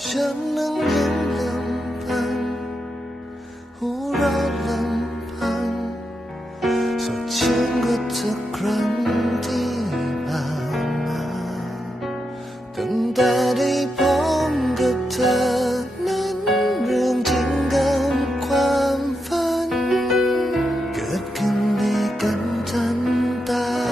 想能原谅。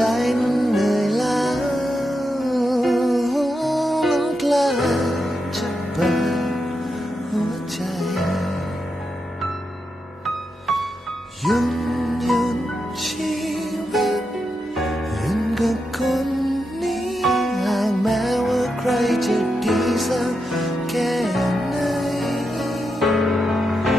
shine.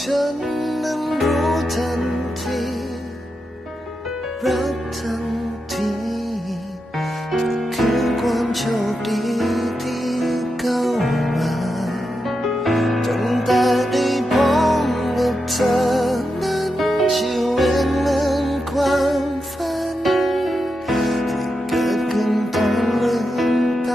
ฉันนั้นรู้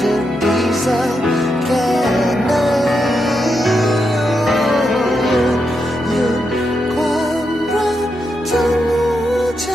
จะดีสัแค่ไหนยุดยุดความรักทั้งหัวใจ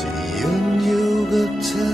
ที่ยืนอยู่กับเธอ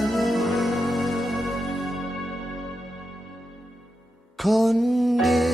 คนเดียว